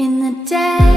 In the day,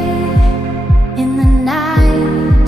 in the night,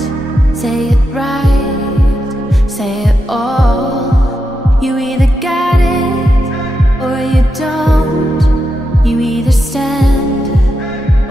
say it right, say it all. You either got it or you don't. You either stand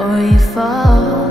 or you fall.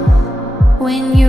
When your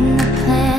in the plan.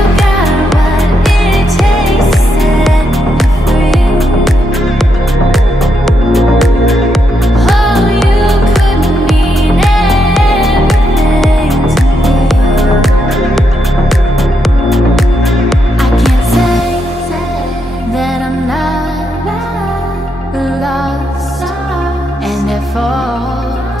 Fault.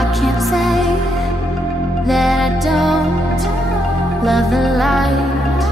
I can't say that I don't love the light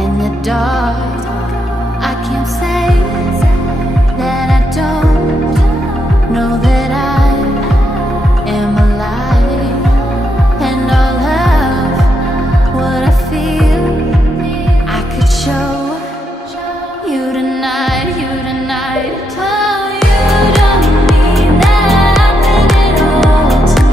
and the dark.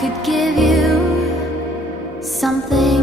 Could give you something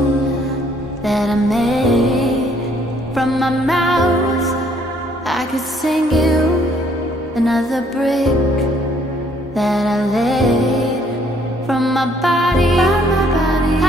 that I made. From my mouth, I could sing you another brick that I laid. From my body,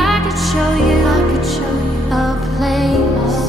I could show you, I could show you a place.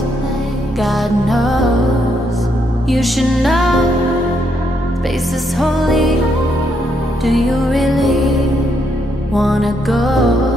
God knows you should know. Space is holy. Do you really wanna go?